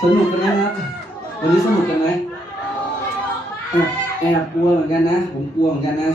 สนุกกันนะครับ วันนี้สนุกกันไหมแอบแอบกลัวเหมือนกันนะ ผมกลัวเหมือนกันนะ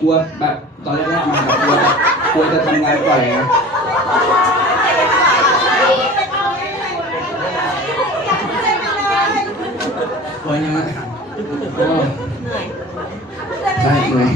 กลัวแบบตอนแรกๆมาแบบกลัวแบบกลัวจะทำงานปล่อยนะกลัวยังไงก็ใช่เหนื่อย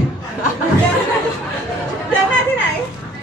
เดือนหน้าที่ไหน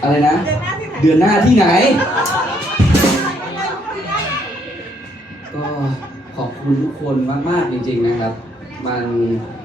อะไรนะเดือนหน้าที่ไหน เดือนหน้าที่ไหน ก็ขอบคุณทุกคนมากๆจริง ๆนะครับ มัน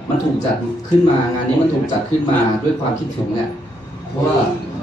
มันถูกจัดขึ้นมางานนี้มันถูกจัดขึ้นมาด้วยความคิดถึงแหละเพราะว่า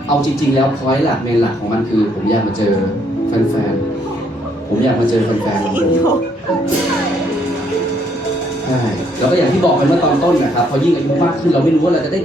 เอาจริง ๆ แล้วพอยต์หลักเมนหลักของมันคือ ผมอยากมาเจอแฟนๆผมอยากมาเจอแฟนๆของผมใช่แล้วก็อย่างที่บอกไปเมื่อตอนต้นนะครับ พอยิ่งอายุมากขึ้นเราไม่รู้ว่าเราจะได้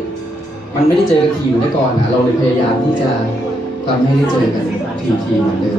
มันไม่ได้เจอกันทีเหมือนแต่ก่อนนะเราเลยพยายามที่จะ ทำให้ได้เจอกันทีทีๆเหมือนเดิม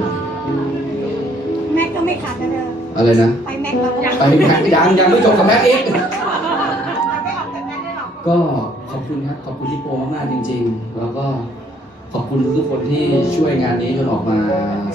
แม็กก็ไม่ขาดนะเธออะไรนะ ไปแม็กแล้วยังไปแม็กยังยังไม่จบกับแม็กอีกไม่ออกจากแม็กได้หรอกก็ขอบคุณครับขอบคุณพี่โปมากๆจริง ๆ แล้วก็ขอบคุณทุกๆคนที่ช่วยงานนี้จนออกมา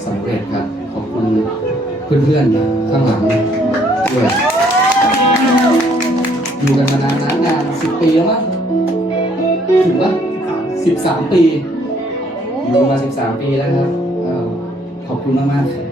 สำเร็จครับ ขอบคุณเพื่อนๆข้างหลังด้วยอยู่กันมานานนานนานสิบปีแล้วมั้งถึงปะสิบสามปี อยู่มาสิบสามปีแล้วครับเอ่อขอบคุณมากๆครับ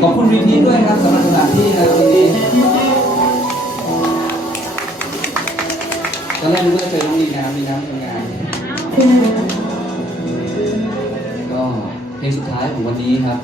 ขอบคุณวีทีด้วยครับสำหรับสถานที่นะวันนี้ตอนแรกนึกว่าเจอน้องลีน้ำลีน้ำทำงานก็เพลงสุดท้ายของวันนี้ครับ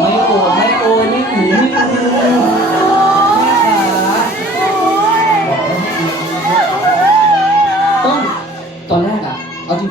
ไม่โอดไม่โอย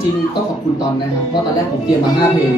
ริงๆ ต้องขอบคุณตอนนะครับ เพราะตอนแรกผมเตรียมมาห้าเพลง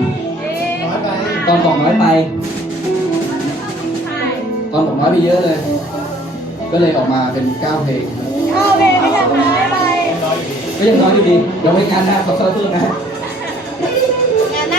น้อยไปตอนบอกน้อยไปใช่ตอนบอกน้อยไปเยอะเลย ก็เลยออกมาเป็นเก้าเพลงครับเข้าเลยไม่ทำร้ายไป ก็ยังน้อยอยู่ดีเดี๋ยวไว้งานหน้าขอเพิ่มนะ